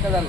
மண்டலம்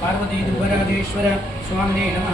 पार्वती दुर्वराजेश्वर स्वामी नम।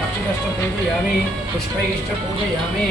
रक्षितश्च पूजयामि, पुष्पैश्च पूजयामि।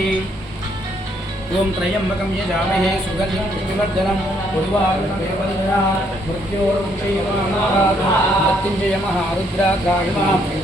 ओम त्रयंबकम ये जामहे सुगंधिम प्रतिवर्धनम उर्वारुणमेवन्दना मृत्योर्मुचयमहामृत्युञ्जय अभिवंदन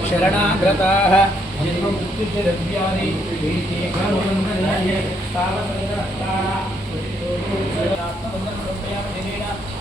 शरणाग्रताः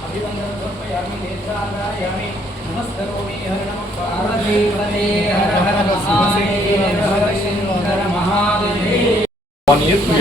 अभिवन्दनं నమస్కరోమి హర నమ పార్వతీ పదే Hara Hara Mahadeva Hara Shankara Mahadeva one year two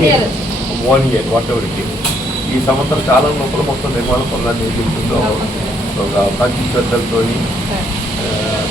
years one year whatever it ఈ సంవత్సర కాలం లోపల మొత్తం నిర్మాణ పనులన్నీ ఏదైతుందో ఒక భక్తి శ్రద్ధలతో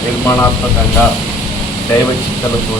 నిర్మాణాత్మకంగా దైవ చింతలతో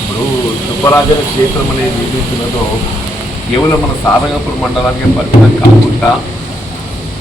ఇప్పుడు సుబ్బరాజన క్షేత్రం అనేది ఏదైతున్నదో కేవలం మన సారంగపూర్ మండలానికి పరిమితం కాకుండా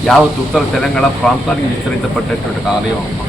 యావత్ ఉత్తర తెలంగాణ ప్రాంతానికి విస్తరించబడ్డటువంటి ఒక ఆలయం అమ్మ.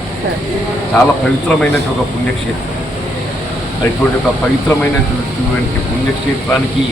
చాలా పవిత్రమైనటువంటి ఒక పుణ్యక్షేత్రం. అటువంటి ఒక పవిత్రమైనటువంటి పుణ్యక్షేత్రానికి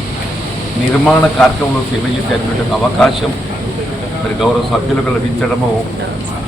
నిర్మాణ కార్యక్రమంలో సేవ చేసేటువంటి ఒక అవకాశం మరి గౌరవ సభ్యులకు లభించడము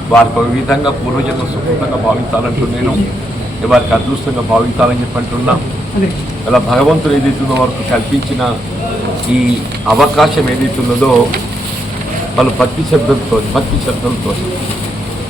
వారికి ఒక విధంగా పూర్వజన్మ సుకృతంగా భావించాలంటూ నేను వారికి అదృష్టంగా భావించాలని చెప్పంటున్నా. అలా భగవంతుడు ఏదైతుందో వారికి కల్పించిన ఈ అవకాశం ఏదైతున్నదో వాళ్ళు భక్తి శ్రద్ధలతో భక్తి శ్రద్ధలతో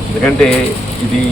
ఎందుకంటే ఇది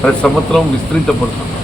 ప్రతి సంవత్సరం విస్తరించబడుతుంది.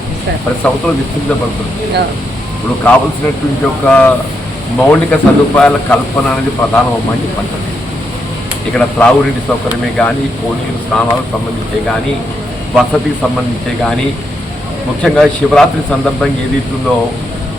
ప్రతి సంవత్సరం విస్తరించబడుతుంది. ఇప్పుడు కావలసినటువంటి ఒక మౌలిక సదుపాయాల కల్పన అనేది ప్రధానం అమ్మని చెప్పండి. ఇక్కడ త్రాగునీటి సౌకర్యమే కానీ కోనీరు స్నానాలకు సంబంధించే కానీ వసతికి సంబంధించే కానీ ముఖ్యంగా శివరాత్రి సందర్భంగా ఏదైతుందో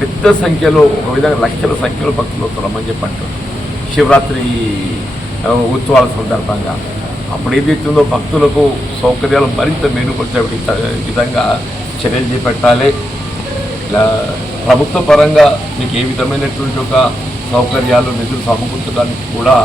పెద్ద సంఖ్యలో ఒక విధంగా లక్షల సంఖ్యలో భక్తులు వస్తున్నామని చెప్పంటారు శివరాత్రి ఉత్సవాల సందర్భంగా. అప్పుడు ఏదైతుందో భక్తులకు సౌకర్యాలు మరింత మెరుగుపరిచే విధంగా చర్యలు చేపట్టాలి. ప్రభుత్వ పరంగా మీకు ఏ విధమైనటువంటి ఒక సౌకర్యాలు నిధులు సమకూర్చడానికి కూడా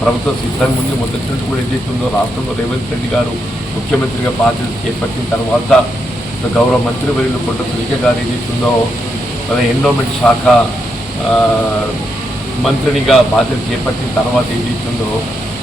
ప్రభుత్వం సిద్ధంగా ఉంది. మొదటి నుంచి కూడా ఏదైతుందో రాష్ట్రంలో రేవంత్ రెడ్డి గారు ముఖ్యమంత్రిగా బాధ్యత చేపట్టిన తర్వాత గౌరవ మంత్రి వర్యులు కొండ సురేఖ గారు ఏదైతుందో ఎన్విరాన్మెంట్ శాఖ మంత్రినిగా బాధ్యత చేపట్టిన తర్వాత ఏదైతుందో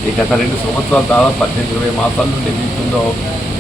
ఈ గత రెండు సంవత్సరాల దాదాపు పద్దెనిమిది ఇరవై మాసాల నుండి ఏదైతుందో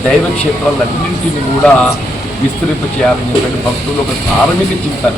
దైవ క్షేత్రాలన్నింటినీ కూడా విస్తరింప చేయాలని చెప్పి భక్తులు ఒక ధార్మిక చింతన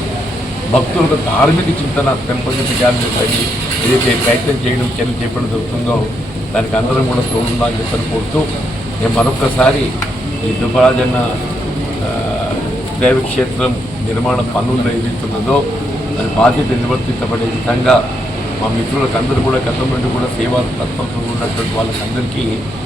భక్తులు ఒక ధార్మిక చింతన పెంపొందించాలని చెప్పి ఏదైతే ప్రయత్నం చేయడం చర్యలు చేపట్టడం జరుగుతుందో దానికి అందరం కూడా తోడుందని చెప్పని కోరుతూ నేను మరొకసారి ఈ దుబ్బరాజన్న దైవక్షేత్రం నిర్మాణ పనులు ఏదైతున్నదో దాని బాధ్యత నిర్వర్తించబడే విధంగా మా మిత్రులకు అందరూ కూడా గతం నుండి కూడా సేవా తత్వంతో ఉన్నటువంటి వాళ్ళకందరికీ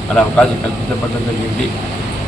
అది అవకాశం కల్పించబడడం జరిగింది.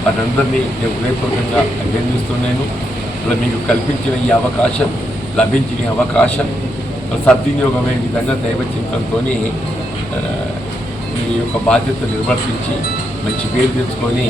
వారందరినీ నేను హృదయపూర్వకంగా అభినందిస్తున్నాను. ఇలా మీకు కల్పించిన ఈ అవకాశం లభించిన అవకాశం సద్వినియోగమైన విధంగా దైవ చింతనతో మీ యొక్క బాధ్యత నిర్వర్తించి మంచి పేరు తెచ్చుకొని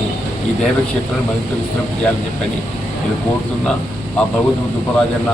ఈ దైవక్షేత్రాన్ని మరింత విస్తరింప చేయాలని చెప్పని నేను కోరుతున్నా. ఆ భగవద్ ఉపరాజన్న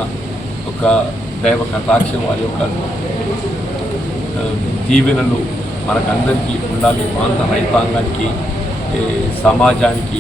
ఒక దైవ కటాక్షం వారి యొక్క దీవెనలు మనకందరికీ ఉండాలి. ప్రాంత రైతాంగానికి సమాజానికి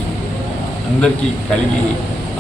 అందరికీ కలిగి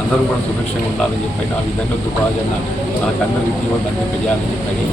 అందరూ కూడా సురక్షంగా ఉండాలని చెప్పి ఆ విధంగా దుపరాజన్న మనకందరికీ జీవనం అందింపజేయాలని చెప్పని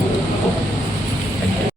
థ్యాంక్ యూ